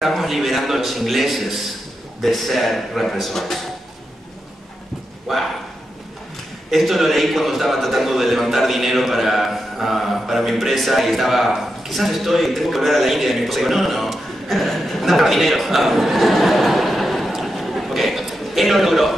Estamos liberando a los ingleses de ser represores. ¡Wow! Esto lo leí cuando estaba tratando de levantar dinero para, ah, para mi empresa y estaba, quizás estoy, tengo que volver a la India y mi esposa dijo, no, no, no, para dinero. Ah. Ok, él lo logró,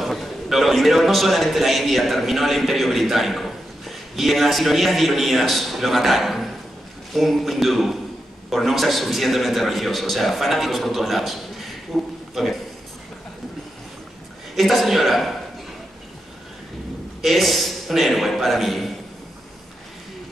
lo liberó no solamente la India, terminó el imperio británico. Y en las ironías de ironías lo mataron, un hindú por no ser suficientemente religioso, o sea, fanáticos por todos lados. Uh, Esta señora es un héroe para mí.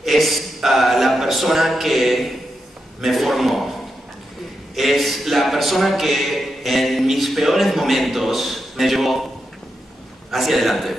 Es ah, la persona que me formó. Es la persona que en mis peores momentos me llevó hacia adelante.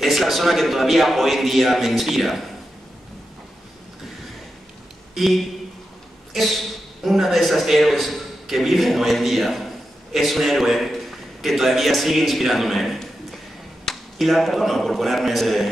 Es la persona que todavía hoy en día me inspira. Y es una de esas héroes que viven hoy en día. Es un héroe que todavía sigue inspirándome. Y la perdono por ponerme ese...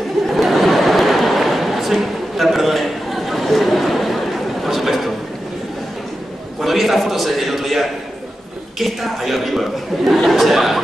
Sí, la perdoné. Por supuesto. Cuando vi estas fotos el otro día, ¿qué está ahí arriba? O sea,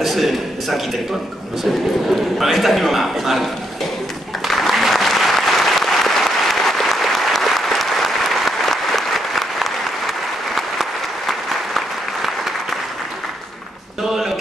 es, es arquitectónico, no sé. Bueno, esta es mi mamá, Marta.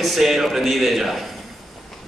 Sé aprendí de ella.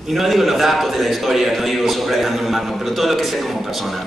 Y no digo los datos de la historia, no digo sobre Alejandro Magno, pero todo lo que sé como persona.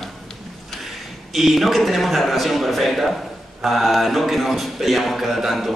Y no que tenemos la relación perfecta, uh, no que nos peleamos cada tanto,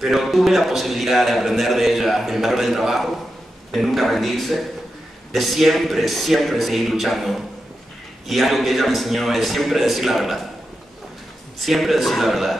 pero tuve la posibilidad de aprender de ella el valor del trabajo, de nunca rendirse, de siempre, siempre seguir luchando. Y algo que ella me enseñó es siempre decir la verdad. Siempre decir la verdad.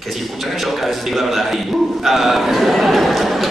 Que si escuchan el show, a veces digo la verdad y... Uh,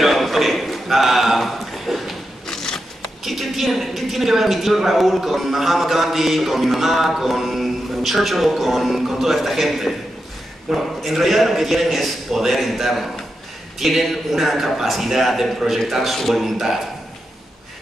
no, ok. Ah, ¿qué, tiene, ¿qué, tiene, que ver mi tío Raúl con Mahatma Gandhi, con mi mamá, con Churchill, con, con toda esta gente? Bueno, en realidad lo que tienen es poder interno. Tienen una capacidad de proyectar su voluntad.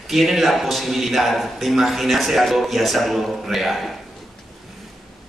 Tienen la posibilidad de imaginarse algo y hacerlo real.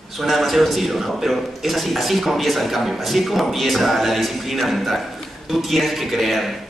Suena demasiado sencillo, ¿no? Pero es así, así es como empieza el cambio, así es como empieza la disciplina mental. Tú tienes que creer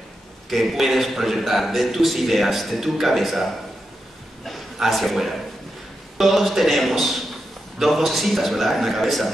que puedes proyectar de tus ideas, de tu cabeza, hacia afuera. Todos tenemos dos vocecitas, ¿verdad?, en la cabeza.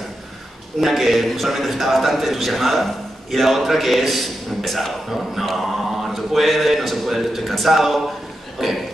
Una que usualmente está bastante entusiasmada y la otra que es pesado, ¿no? No, no se puede, no se puede, estoy cansado. Okay.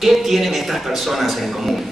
¿Qué tienen estas personas en común?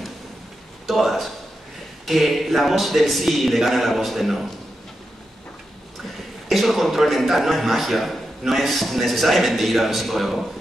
Todas. Que la voz del sí le gana la voz del no. Eso es control mental, no es magia no es necesariamente ir a un psicólogo,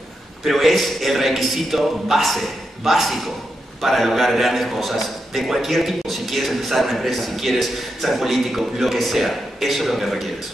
pero es el requisito base, básico, para lograr grandes cosas de cualquier tipo. Si quieres empezar una empresa, si quieres ser político, lo que sea, eso es lo que requieres.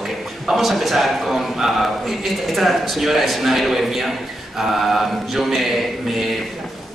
Okay. Vamos a empezar con... Ah, esta, señora es una héroe mía. Ah, yo me,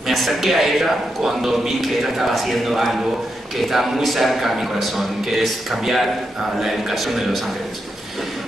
me, acerqué a ella cuando vi que ella estaba haciendo algo que está muy cerca a mi corazón, que es cambiar ah, la educación de Los Ángeles.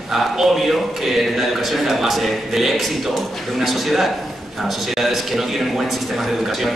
Ah, obvio que la educación es la base del éxito de una sociedad. Ah, sociedades que no tienen buen sistema de educación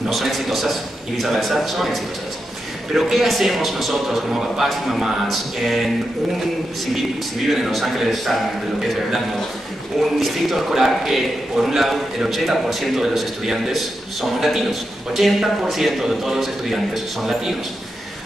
no son exitosas y viceversa son exitosas. Pero ¿qué hacemos nosotros como papás y mamás en un, si, viven en Los Ángeles, de lo que estoy hablando, un distrito escolar que, por un lado, el 80% de los estudiantes son latinos. 80% de todos los estudiantes son latinos.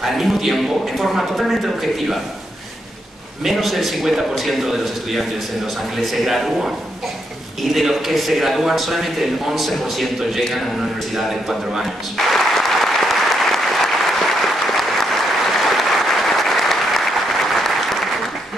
Al mismo tiempo, en forma totalmente objetiva, menos del 50% de los estudiantes en Los Ángeles se gradúan. Y de los que se gradúan, solamente el 11% llegan a una universidad en cuatro años.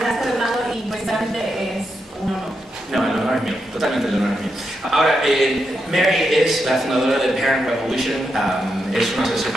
Gracias, Fernando, y precisamente es un honor. No, el honor es mío, totalmente el honor es mío. Ahora, eh, Mary es la fundadora de Parent Revolution, um, es una asociación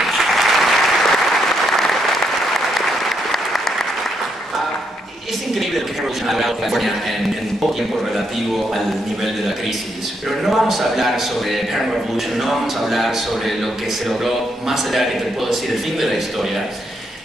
increíble lo que ha logrado California en, en, poco tiempo relativo al nivel de la crisis, pero no vamos a hablar sobre Parent Revolution, no vamos a hablar sobre lo que se logró más allá que te puedo decir el fin de la historia.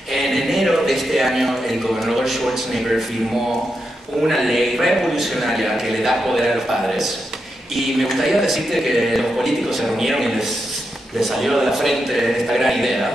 En enero de este año, el gobernador Schwarzenegger firmó una ley revolucionaria que le da poder a los padres. Y me gustaría decirte que los políticos se reunieron y les, les salió de la frente esta gran idea.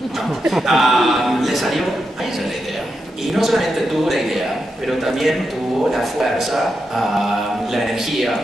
No. Uh, le salió a ella la idea Y no solamente tuvo la idea, pero también tuvo la fuerza, ah, la energía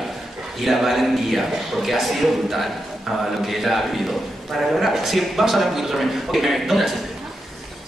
y la valentía, porque ha sido brutal ah, lo que ella ha vivido, para lograr. Sí, vamos a hablar un poquito también. Ok, Mary, ¿dónde naciste?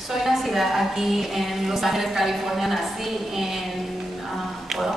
Soy nacida aquí en Los Ángeles, California. Nací en, ah, ¿puedo?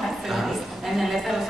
en el este de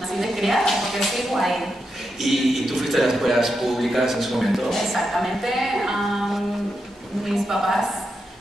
Nací de criada porque sigo ahí. ¿Y, y tú fuiste a las escuelas públicas en su momento? Exactamente. am, mis papás,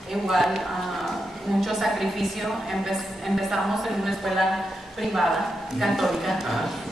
igual, ah, mucho sacrificio. Empe- empezamos en una escuela privada, católica,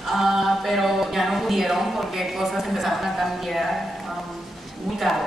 ah, pero ya no pudieron porque cosas empezaron a cambiar am, muy caro.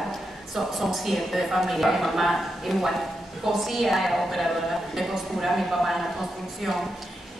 So- son siete de familia. Mi mamá, igual, cosía, era operadora de costura, mi papá en la construcción.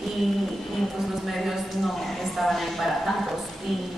Y, y, pues los medios no estaban ahí para tantos. Y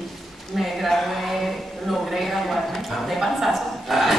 me gradué, logré graduarme Ah. de panzazo. Ah.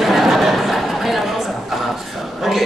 De la cosa. Ajá. Ok.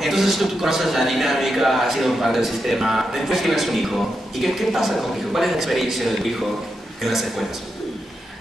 Entonces tú, tú conoces la dinámica, has sido parte del sistema, después tienes un hijo. ¿Y qué, qué pasa con tu hijo? ¿Cuál es la experiencia del hijo en las escuelas?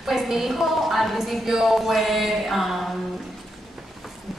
Pues mi hijo al principio fue um,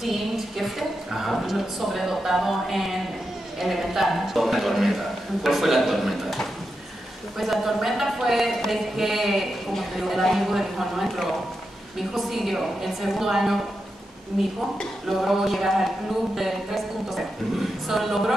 deemed gifted, sobredotado en elemental. Tormenta. ¿Cuál fue la tormenta? Pues la tormenta fue de que, como te digo, el amigo del hijo no entró. Mi hijo siguió. El segundo año, mi hijo logró llegar al club del 3.0. Solo logró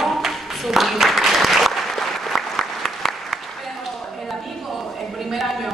subir. Pero el amigo, el primer año,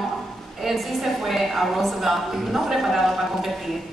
él sí se fue a Roosevelt, no preparado para competir,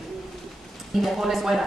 y dejó la escuela.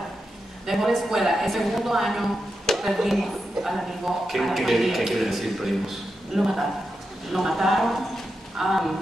Dejó la escuela. El segundo año perdimos al amigo. ¿Qué, quiere decir perdimos? Lo mataron. Lo mataron am,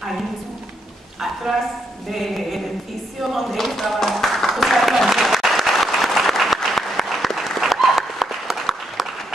ahí mismo, atrás del edificio donde él estaba justamente.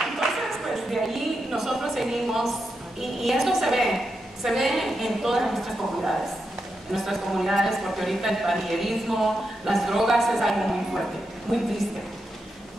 Entonces, pues de allí nosotros seguimos, y, y esto se ve, se ve en todas nuestras comunidades. En nuestras comunidades, porque ahorita el pandillerismo, las drogas es algo muy fuerte, muy triste.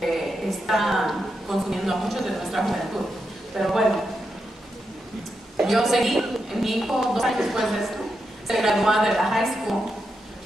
Eh, está consumiendo a muchos de nuestra juventud. Pero bueno, yo seguí, mi hijo, dos años después de esto, se graduó de la high school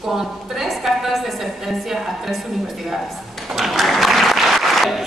con tres cartas de sentencia a tres universidades.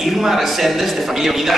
Irma Reséndez de Familia Unida.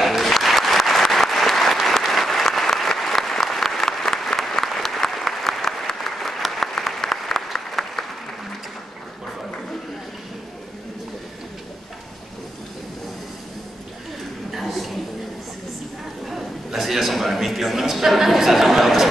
Las sillas son para mis piernas, pero otras.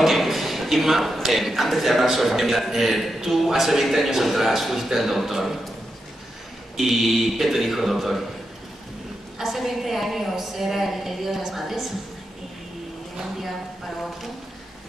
Ok, Irma, eh, antes de hablar sobre familia, eh, tú hace 20 años atrás fuiste al doctor. ¿Y qué te dijo el doctor? Hace 20 años era el, Día de las Madres y de un día para otro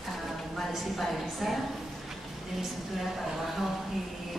ah, amanecí paralizada de mi cintura para abajo y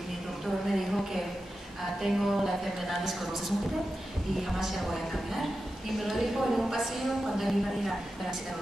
mi doctor me dijo que ah, tengo la enfermedad de esclerosis múltiple y jamás ya voy a caminar. Y me lo dijo en un pasillo cuando iba a ir a la cita.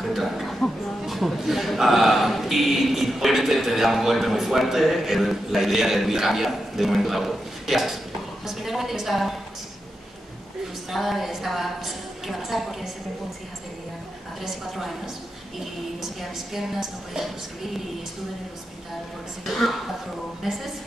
¿Qué tal? Ah, y, y obviamente te da un golpe muy fuerte, el- la idea de vida cambia de un momento a otro. ¿Qué haces? Pues primeramente yo estaba frustrada, estaba, pues, ¿qué va a pasar? Porque tiempo mis hijas tenían a 3 y 4 años y no sentía mis piernas, no podía escribir y estuve en el hospital por casi 4 meses.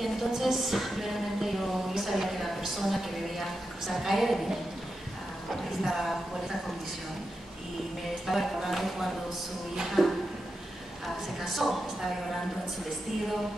Entonces, realmente yo, sabía que la persona que me veía cruzar calle de mí ah, estaba por esa condición y me estaba recordando cuando su hija ah, se casó, estaba llorando en su vestido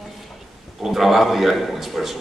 con trabajo diario, con esfuerzo,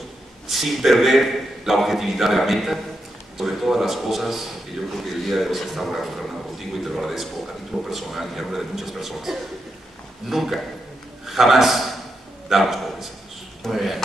sin perder la objetividad de la meta, sobre todas las cosas que yo creo que el día de hoy se está hablando contigo y te lo agradezco a título personal y a nombre de muchas personas. Nunca, jamás darnos por vencidos. Oh, Muy bien.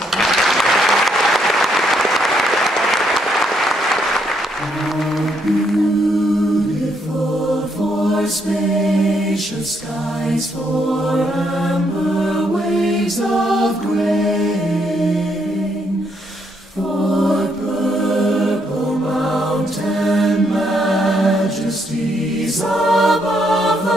Beautiful for spacious skies, for amber waves of grace.